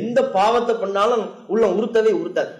எந்த பாவத்தை பண்ணாலும் உள்ளம் உறுத்தவே உறுத்தாது.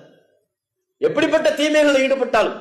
எப்படிப்பட்ட தீமைகளில் ஈடுபட்டாலும்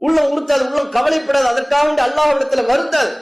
உள்ளம் உறுத்தாது உள்ளம் கவலைப்படாது. அதற்காக வேண்டி அல்லாஹ்விடத்துல வருத்தாது.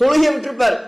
தொழுகை விட்டிருப்பார்.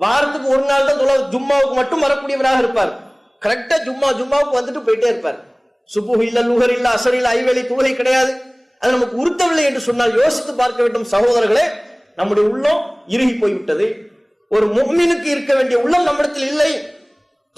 வாரத்துக்கு ஒரு நாள் தான் தொழ ஜும்மாவுக்கு மட்டும் வரக்கூடியவராக இருப்பார். கரெக்டா ஜும்மா ஜும்மாவுக்கு வந்துட்டு போயிட்டே இருப்பார். சுபு இல்ல லுகர் இல்ல அசர் இல்ல ஐவேலி தொழுகை கிடையாது. அது நமக்கு உறுத்தவில்லை என்று சொன்னால் யோசித்து பார்க்க வேண்டும் சகோதரர்களே நம்முடைய உள்ளம் இறுகி போய்விட்டது. ஒரு முஃமினுக்கு இருக்க வேண்டிய உள்ளம் நம்மிடத்தில் இல்லை.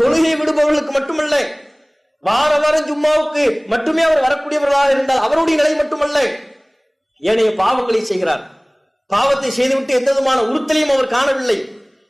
தொழுகை விடுபவர்களுக்கு மட்டுமல்ல வார வாரம் ஜும்மாவுக்கு மட்டுமே அவர் வரக்கூடியவர்களாக இருந்தால் அவருடைய நிலை மட்டுமல்ல ஏனைய பாவங்களை செய்கிறார். பாவத்தை செய்துவிட்டு எந்த விதமான உறுத்தலையும் அவர் காணவில்லை.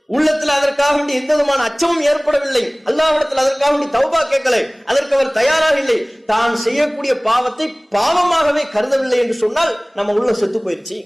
உள்ளத்தில் அதற்காக வேண்டி எந்த விதமான அச்சமும் ஏற்படவில்லை. அல்லாவிடத்தில் அதற்காக வேண்டி தௌபா கேட்கல. அதற்கு அவர் தயாராக இல்லை. தான் செய்யக்கூடிய பாவத்தை பாவமாகவே கருதவில்லை என்று சொன்னால் நம்ம உள்ள செத்து போயிடுச்சு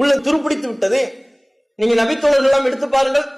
உள்ள துருப்பிடித்து விட்டது. நீங்க நபித்தோழர்கள் எல்லாம் எடுத்து பாருங்கள்.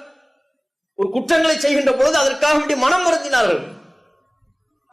ஒரு குற்றங்களை செய்கின்ற பொழுது அதற்காக வேண்டி மனம் வருந்தினார்கள்.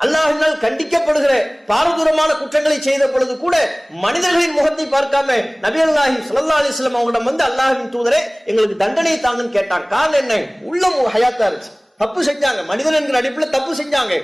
அல்லாஹினால் கண்டிக்கப்படுகிற பாரதூரமான குற்றங்களை செய்த பொழுது கூட மனிதர்களின் முகத்தை பார்க்காம நபி அல்லாஹி சுல்லா அலிஸ்லாம் அவங்களிடம் வந்து அல்லாஹின் தூதரே எங்களுக்கு தண்டனை தாங்கன்னு கேட்டாங்க காரணம் என்ன? உள்ளம் ஹயாத்தா இருந்துச்சு. தப்பு செஞ்சாங்க. மனிதன் என்கிற அடிப்பில் தப்பு செஞ்சாங்க.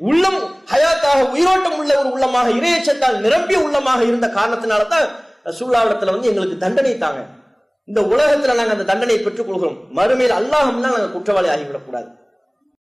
உள்ளம் ஹயாத்தாக உயிரோட்டம் உள்ள ஒரு உள்ளமாக இறையச்சத்தால் நிரம்பிய உள்ளமாக இருந்த காரணத்தினால தான் ரசூல்லாவிடத்துல வந்து எங்களுக்கு தண்டனை தாங்க. இந்த உலகத்துல நாங்க அந்த தண்டனையை பெற்றுக் கொள்கிறோம். மறுமையில் அல்லாஹ் நாங்க குற்றவாளி ஆகிவிடக் கூடாது.